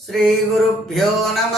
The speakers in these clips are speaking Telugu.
శ్రీగురుభ్యో నమ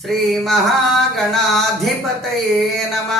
శ్రీమహాగణాధిపతయే నమ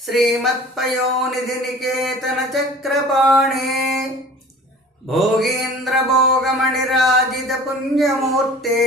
శ్రీమత్పయోనిధినికేతన చక్రపాణే భోగేంద్రభోగమణిరాజిత పుణ్యమూర్తే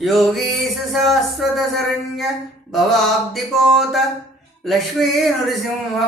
యోగీశ శాశ్వత శరణ్య భవాబ్దిపోత లక్ష్మీ నృసింహ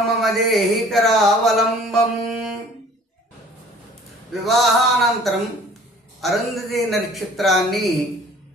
అరుంధతి నక్షత్రాన్ని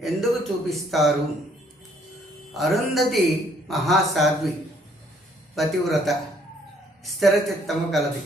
ఎందుకు చూపిస్తారు? అరుంధతి మహాసాధ్వి పతివ్రత స్థిరచిత్తము కలది.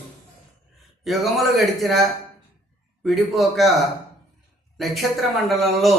యుగములు గడిచిన విడిపోక నక్షత్ర మండలంలో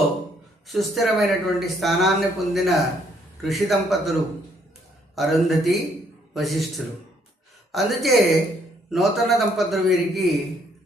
సుస్థిరమైనటువంటి స్థానాన్ని పొందిన ఋషి దంపతులు అరుంధతి వశిష్ఠులు. అందుచే నూతన దంపతులు వీరికి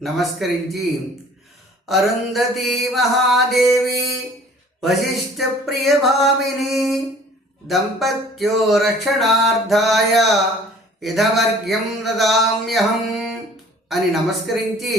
నమస్కరించి అరుంధతి మహాదేవి వశిష్ఠ ప్రియ భామిని దంపత్యో రక్షణార్థాయ ఇదమర్ఘ్యం దదామ్యహం అని నమస్కరించి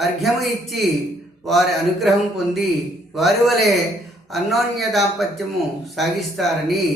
అర్ఘ్యము ఇచ్చి వారి అనుగ్రహం పొంది వారి వలె అన్యోన్య దాంపత్యము సాగిస్తారని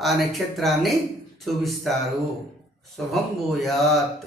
ఆ నక్షత్రాన్ని చూపిస్తారు. శుభం భూయాత్.